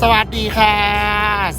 สวัสดีค่ะ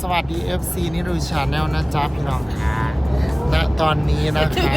สวัสดี FC นิรุชาแนลนะจ๊ะพี่น้องค่ะณตอนนี้นะคะ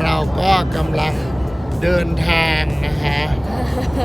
เราก็กำลังเดินทางนะคะ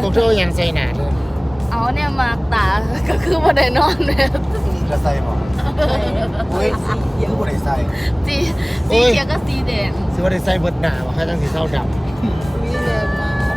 พวกเธอยังใจหนาเลยเอาเนี่ยมาตาก็คือมาได้นอนเลยจะใส่บ่เฮ้ยยังบ่ได้ใส่สีสีเขียวก็สีแดงซื้อว่าได้ใส่เบิดหนาว่าให้ตั้งสีเท่าด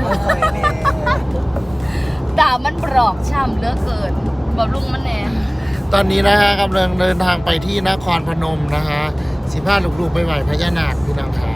บ่ใส่แน่ตามันบรอกช่ำเหลือเกิน บำรุงมันแน่ำตอนนี้นะคะกำลังเดินทางไปที่นครพนมนะคะสิพาลูกๆไปไหวพญานาคพี่น้องค่ะ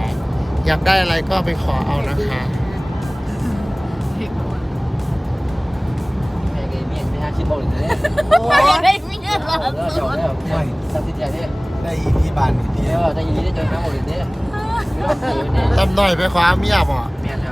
อยากได้อะไรก็ไปขอเอานะคะไม่ไงเมียนไม่น่าคิดบอกเลยเนี่ยไม่ได้เมียล่าเออสุเจ้าดเนี่ยตัดสินใจเนี่ยได้อีที่บ้านนี่เดี๋ยวจะยินดีได้เจอน้ำบอกเลยเนี่ยไม่ต้องเสียเนี่ยตำหน่อยไปขวาเมียบ่เมียนครับ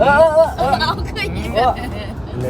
เออเออเออเอาขึ้นยืนเล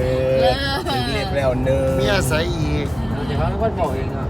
ยถึงเล็กแล้วเนยเมียใส่อีกเดี๋ยวเขาก็บอกเองอะ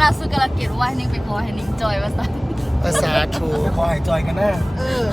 ล่าสุดกระเกียดว่าให้นิ่งไปขอให้นิ่งจอยว่าสันภาษาทูไปขอให้จอยกันนะเออ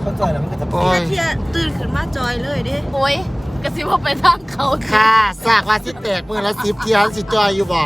เขาจอยแล้วมันก็จะโอ้ยเที่ยตื่นขึ้นมาจอยเลยดิโอ้ยกระซิบว่าไปทางเขาค่ะสากว่าสิแตกมือละสิบเทียสิจอยอยู่บ่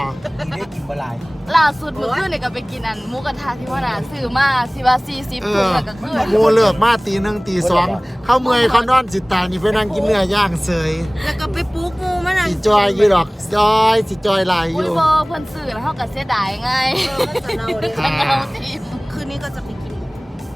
ได้กินบ่หลาย ล่าสุดเมื่อคืนเนี่ยก็ไปกินอันหมูกระทะที่ว่าน่ะซื้อมาที่ว่าสี่สิบเอถุงอแล้วก็คือโมเลิกมาตีหนึ่งตีสองเข้าเมื่อยเขานอนสิตายนี่ไปนั่งกินเนื้อย่างเสยแล้วก็ไปปลุ๊กมูมานั่งสิจอยอยู่ดอกจอยสิจอยหลายออุ้ยยู่ บอเพิ่นซื้อแล้วเขาก็เสียดายไงเออก็จะเน่าดิค่ะเอาทีมคืนนี้ก็จะไปกิน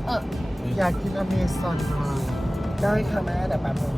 เอออยากกินอเมซอนมาได้ค่ะแม่แต่แป๊บนึง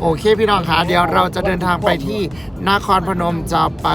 โอเคพี่น้องคะเดี๋ยวเราจะเดินทางไปที่นครพนมจะไป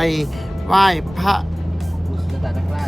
ไหว้พระผู้สื่อต่างนักล่า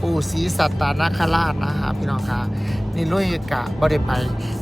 ปู่ศรีสัตตนคราชนะคะพี่น้องคะนี่ลุยกะบ่ได้ไป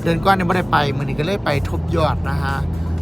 เดินก้อนนี่บ่ได้ไปมือนี้ก็เลยไปทุบยอดนะคะ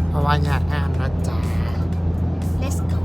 เพราะว่าอยากงานนะจ๊ะ let's go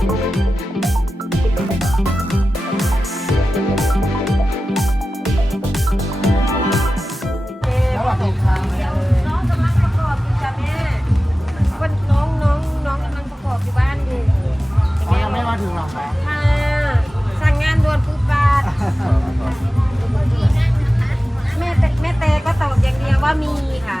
มีค่ะ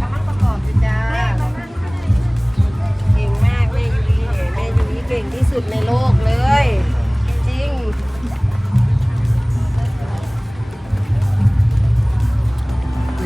กำลังประกอบอยู่จ้าเก่งมากแม่ยูริเนี่ยแม่ยูริเก่งที่สุดในโลกเลย จริง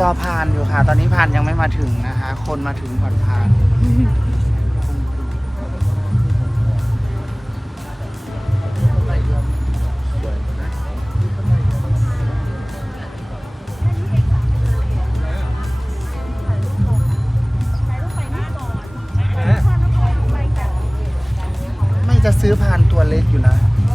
รอพานอยู่ค่ะ ตอนนี้พานยังไม่มาถึงนะคะ คนมาถึงก่อนพาน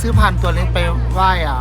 ซื้อพานตัวเล็กไปไหว้อะ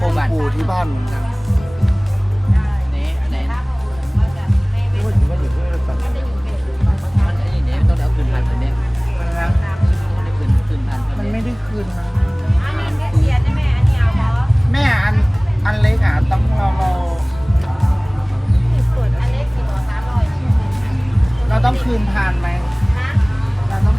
องค์ปู่ที่บ้านเหมือนกัน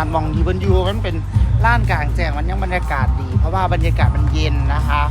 าดมองที่บนยูมันเป็นล้านกลางแจ้งมันยังบรรยากาศดี เพราะว่าบรรยากาศมันเย็นนะคะ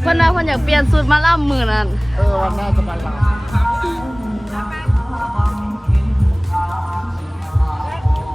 เพื่น้าคนอยากเปลี่ยนสูตรมาล่ำมือนั่นเออวันหน้าจะมาล่ำ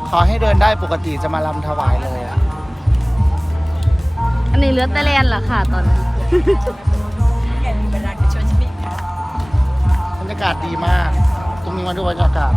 ขอให้เดินได้ปกติจะมาลำถวายเลยอะ อันนี้เลือดตะแลนเหรอคะตอนนี้ากาศดีมาก ตรงนี้มาดูบรรยากาศ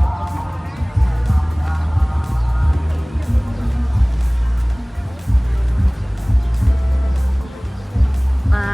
มา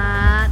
ด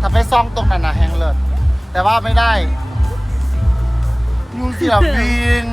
ถ้าไปซ่องตรงนั้นนะแหงเลิศแต่ว่าไม่ได้ยูเสียวิง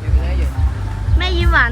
อยู่เนื้ออยู่แม่ยิ้มหวาน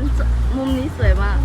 มุมนี้สวยมาก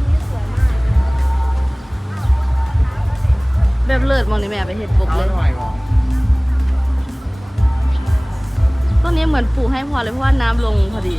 แบบเลิศมองนี่แม่ไปเห็ดปกเอาเลย หน่อยก่อน นนี้เหมือนปลูกให้พอเลยเพราะว่าน้ำลงพอดี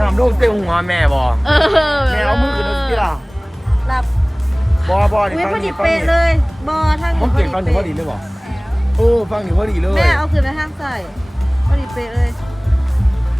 น้ำลูกเต็มหัวแม่บอเออแม่เอามือขึ้นดูสิล่ะหลับบอบออุ้ยฟัพอดีนี่ฟังเป๊ะนี่เลยบอทั้งผมเก่งฟังนี่พอดีเลยบอกโอ้ฟังนี่พอดีเลยแม่เอาคืนไปห้างใส่พอดีเป๊ะเลย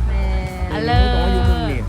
แม่อันเลเลิยต้องอยู่มุมนี่ศ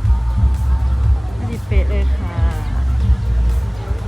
พอดีเป๊ะเลยค่ะ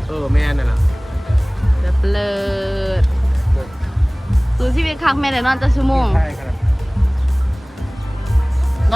เออแม่นั่นแหละแบบเลิศสูชีวิตครั้งแม่ได้นอนจะชั่วโมง ใช่ครับ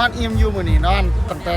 นอนอิ่มอยู่มือนี่นอนตั้งแต่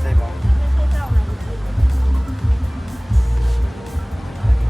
ใส่บอก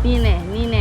นี่แน่นี่แ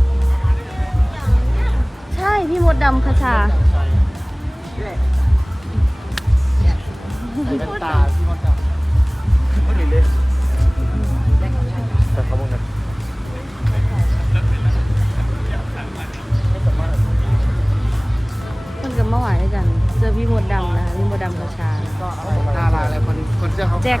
คนคนเสื้อขาวๆแจ็ค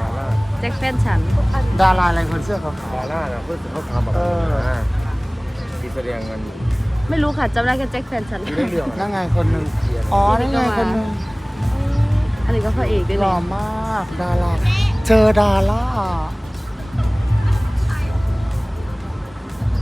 แจ็คแฟนฉัน ดาราอะไรคนเสื้อขาวดาราน่ะเพื่อนเขาทำแบบเออที่แสดงกันไม่รู้ค่ะจำได้แค่แจ็คแฟนฉัน อยู่ในเรื่องๆนั่งไงคนหนึ่งอ๋อนั่งไงคนหนึ่งอันนี้ก็พระเอกด้วยหล่อเนี่ยมากดาราเจอดารา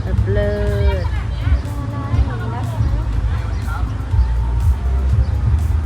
แบบเลิศ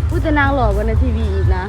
พูดแต่นางหล่อกว่าในทีวีอีกนะ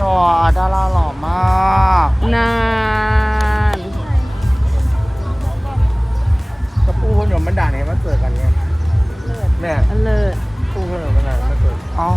หล่อดาราหล่อมากนานกับปูคนหนุ่มมันด่าเนี่ยมันเกิดกันไงแม่อันเลิศปูคนหนุ่มมันด่ามันเกิดอ๋อ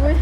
อุ้ย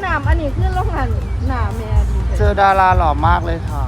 หนามอันนี้ขึ้นลงหันหนามแม่ดีเจอดาราหล่อมากเลยค่ะ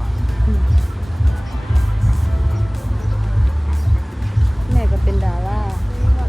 แม่ก็เป็นดารา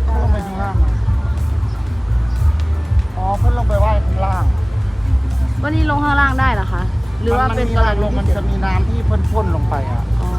เพิ่นลงไปข้างล่างอะอ๋อเพิ่นลงไปไหว้ข้างล่าง วันนี้ลงข้างล่างได้เหรอคะ หรือว่าเป็นมักมีรทางณีลงมันพิเศจะษมีน้ำที่เพิ่นพ่นลงไปอะอ๋อ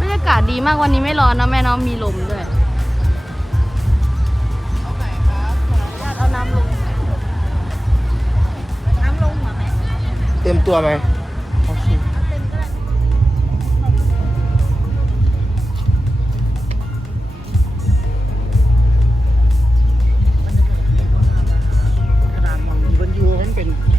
บรรยากาศดีมากวันนี้ไม่ร้อนนะแม่เน้องมีลมด้วยเอาน้ำลงน้ำลงหัวไหมเต็มตัวไหม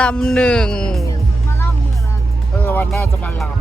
ลำหนึ่ง มาเล่ามือละเออวันหน้าจะมาลำ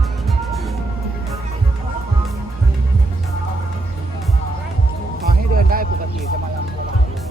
ขอให้เดินได้ปกติจะมาลำโบราณเลย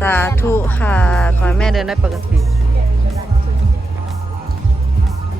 สาธุค่ะ ขอให้แม่เดินได้ปกติ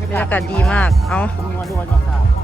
บรรยากาศดีมาก เอาตรงนี้มาดูบรรยากาศ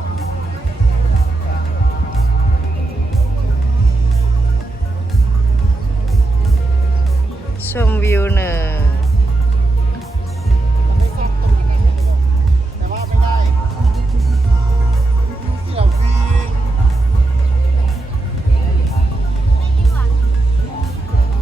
วิวหนึ่ง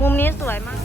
มุมนี้สวยมาก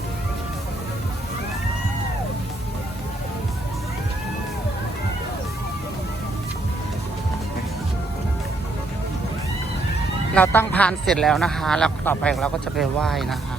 เราตั้งพานเสร็จแล้วนะคะ แล้วต่อไปเราก็จะไปไหว้นะคะ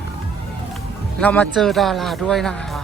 เรามาเจอดาราด้วยนะคะ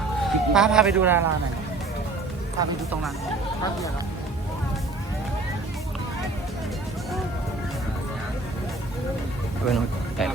ป้าพาไปดูดาราหน่อยพาไปดูตรงนั้นป้าเบียร์ครับ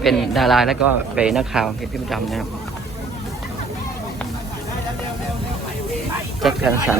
เป็นดาราแล้วก็เป็นนักข่าวที่ประจำนะครับแจ็คแคนสัน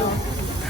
ลุง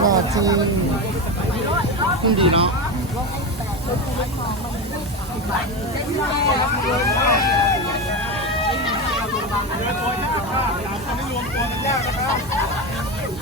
หล่อจริงคุณดีเนาะ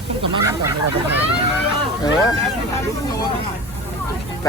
คุณสามารถนั่งแต่งได้ไหมเออไป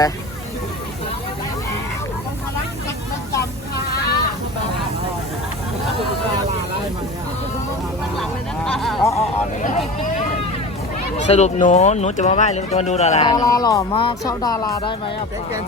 สรุปหนูหนูจะมาไหว้หรือจะมาดูดาราดาราหล่อมากชอบดาราได้ไหมอะป๊า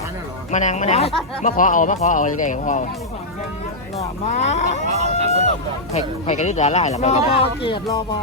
มานั่งมานั่งมาขอเอามาขอเอาเลยๆขอเอาหล่อมากใครใครกันที่ดาราล่ะรไปอกันบอเกียรติรอบอ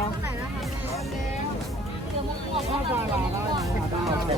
ชอบดาราได้ไหมอะได้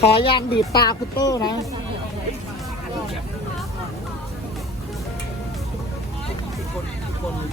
ขอยันบีบตาคุณเตอ ร์นะ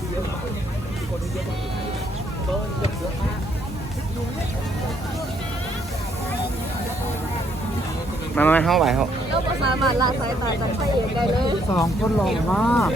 มามาเข้าไปเขาเราก็สามารถละสายตาจากพระเอกได้เลยสองคนหล่อมาก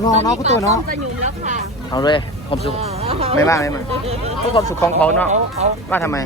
หล่อเนาะคุณเตอร์เนาะจะหยุ่มแล้วค่ะเอาเลยความสุขไม่บ้าไม่มาเพื่อความสุขของเขาเนาะว่าทำไม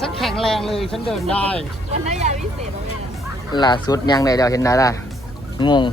ฉันแข็งแรงเลยฉันเดินได้วันนี้ยาวิเศษแล้วแม่ล่าสุดยังไงเดี๋ยวเห็นดารางง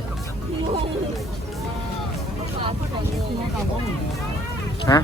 ฮะ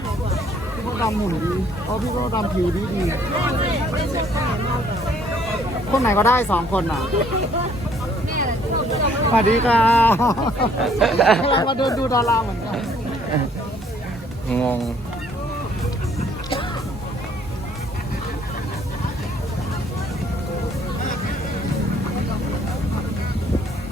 พี่ก็ดำหมุนดีเพราะพี่ก็ดำผิวดีดีคนไหนก็ได้สองคนอะสวัสดีค่ะกำลังมาเดินดูดาราเหมือนกัน งง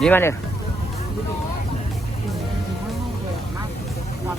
นี่มาเนี่ย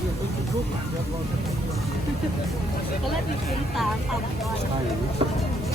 ก็เลยไปคุ้มตาตามก่อน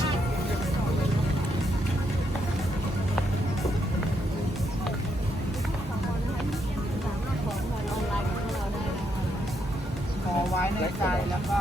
ขอไว้ในใจแล้วก็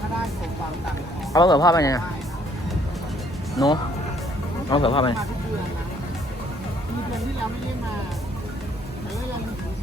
ถ้าได้สมหวังต่างขอเอาเผื่อพ่อไปเนี่ยหนูเอาเผื่อพ่อไปมาทุกเดือนนะมีเดือนที่แล้วไม่ได้มา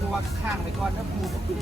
ตัวข้างไปก่อนนะปูจริง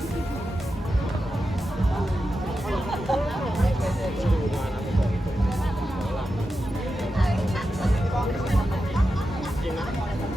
นะ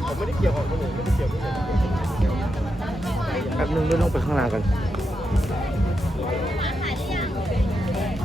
ผมไม่ได้เกี่ยวกับคนอื่นไม่ได้เกี่ยวกับคนอื่นแป๊บนึงเดินลงไปข้างล่างกัน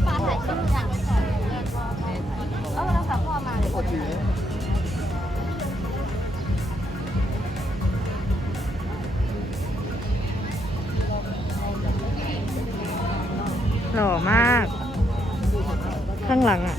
ปลาถ่ายคลิปอย่างเอาเราสับพ่อมาเลยห ข้างหลังอะ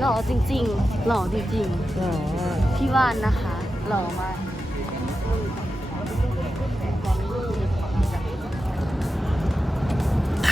หล่อจริง ๆ หล่อจริงหล่อๆพี่ว่านนะคะ หล่อมาก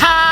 ค่ะ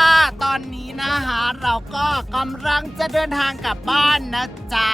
ตอนนี้นะคะเราก็กำลังจะเดินทางกลับบ้านนะจ๊ะ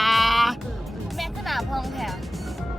แม่ขนาดพองแถว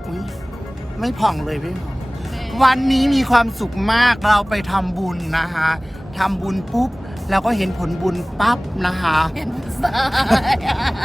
อุ๊ยไม่ผ่องเลยพี่ผ่องวันนี้มีความสุขมากเราไปทำบุญนะคะทำบุญปุ๊บ เราก็เห็นผลบุญปั๊บนะคะ เห็นสาย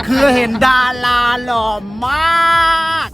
คือเห็นดาราหล่อมาก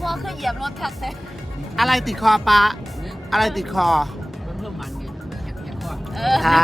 พ่อเคยเหยียบรถคักเลยอะไรติดคอปะอะไรติดคอเออค่ะ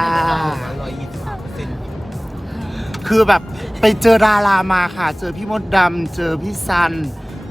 คือแบบไปเจอดารามาค่ะ เจอพี่มดดำเจอพี่ซัน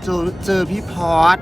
เจอเจอพี่พอส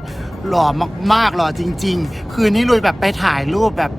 หล่อมากๆหล่อจริง ๆ คืนนี้ลุยแบบไปถ่ายรูปแบบ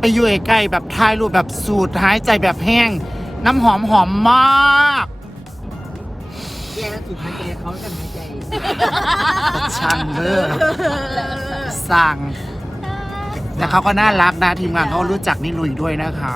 ไปอยู่ใกล้ๆแบบถ่ายรูปแบบสูดหายใจแบบแห้ง น้ำหอมหอมมากแกสุดหายใจเขาจะหายใจช่างเด้อสั่ง แต่เขาก็น่ารักนะทีมงานเขารู้จักนี่ลุยด้วยนะคะ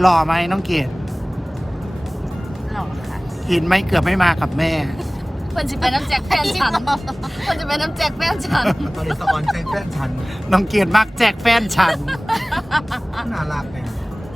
หล่อไหมน้องเกดหล่อค่ะ เห็นไหมเกือบไม่มากับแม่ เพิ่นจะเป็นน้ำแจกแฟนฉันเพิ่นจะเป็นน้ำแจกแฟนฉันตอนนี้สะออนใจแฟนฉันน้องเกดมักแจกแฟนฉันน่ารักเนี่ย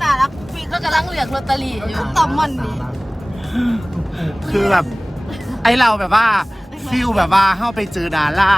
น่ารักพี่ก็กำลังเลือกลอตเตอรี่อยู่ตอมมันนี่คือแบบไอเราแบบว่าฟิลแบบว่าเข้าไปเจอดารา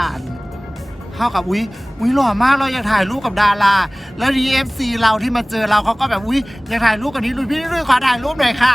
เข้ากับอุ้ยอุ้ยหล่อมากเราอยากถ่ายรูปกับดารา แล้วดีเอฟซีเราที่มาเจอเราเขาก็แบบอุ้ยอยากถ่ายรูปกับนี้ลุยพี่ลุยขอถ่ายรูปหน่อยค่ะ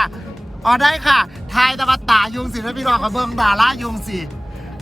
อ๋อได้ค่ะถ่ายตะวันตายุงสิแล้วพี่รองกับเบิ้งดารายุงสิ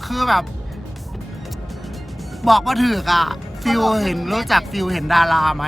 คือแบบ บอกว่าถือกอะฟิลเห็นรู้จักฟิลเห็นดาราไหม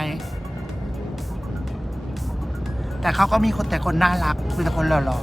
แต่เขาก็มีคนแต่คนน่ารักมีแต่คนหล่อ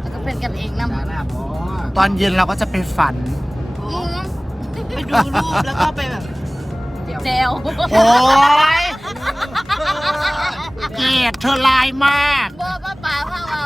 แล้วก็เป็นกันเองนำดาหน้าบอๆ ตอนเย็นเราก็จะไปฝันไปดูรูปแล้วก็ไปแบบเจลโอ้ยเกลียดเธอลายมาก บ่ป้าป๋าพ่อเมา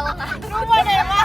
ค่ะรู้ว่าได้เมา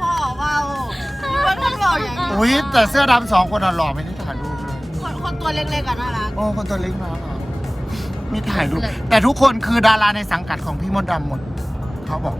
พ่อเมาว่าท่านบอกอย่างนี้อุ้ยแต่เสื้อดำสองคนอะหล่อไม่ได้ถ่ายรูปเลยคนคนตัวเล็กๆกันน่ารักโอ้คนตัวเล็กมากอะมีถ่ายรูปแต่ทุกคนคือดาราในสังกัดของพี่มดดำหมดเขาบอก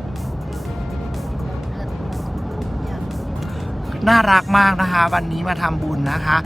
น่ารักมากนะคะ วันนี้มาทำบุญนะคะ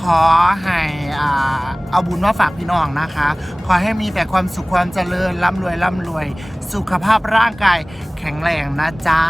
ขอให้อ่าเอาบุญมาฝากพี่น้องนะคะ ขอให้มีแต่ความสุขความเจริญร่ำรวยร่ำรวย สุขภาพร่างกายแข็งแรงนะจ๊ะ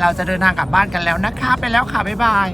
เราจะเดินทางกลับบ้านกันแล้วนะคะ ไปแล้วค่ะบ๊ายบาย